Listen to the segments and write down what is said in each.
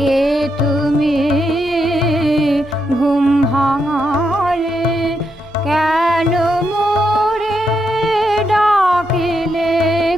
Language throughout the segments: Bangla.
কে তুমি? ঘুম ভাঙারে কেন মোরে ডাকিলে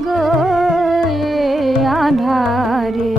গো আধারে?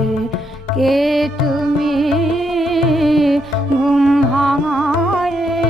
কে তুমি? ঘুম ভাঙারে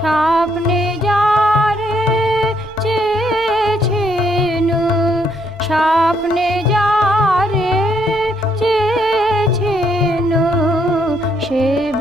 স্বপ্নে যারে চেয়েছিনু স্বপ্নে 去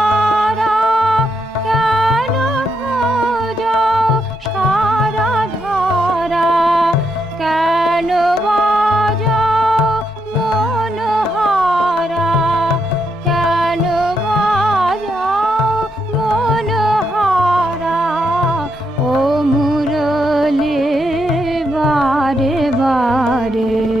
Hare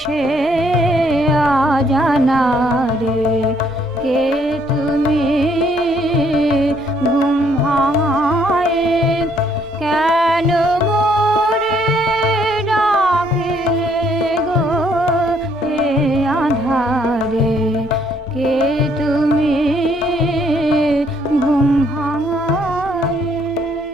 शया जनारे केतु